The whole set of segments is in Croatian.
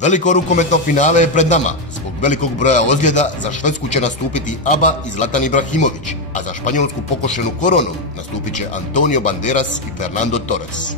Veliko rukometno finale je pred nama. Zbog velikog broja ozljeda za Švedsku će nastupiti Aba i Zlatan Ibrahimović, a za španjolsku pokošenu koronu nastupit će Antonio Banderas i Fernando Torres.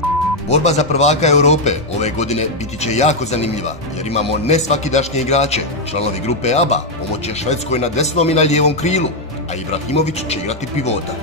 Borba za prvaka Europe ove godine biti će jako zanimljiva jer imamo ne svakidašnje igrače. Članovi grupe ABA pomoće Švedskoj na desnom i na lijevom krilu, a Ibrahimović će igrati pivota.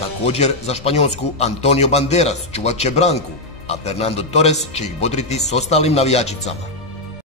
Također za Španjolsku Antonio Banderas čuvat će branku, a Fernando Torres će ih bodriti s ostalim navijačicama.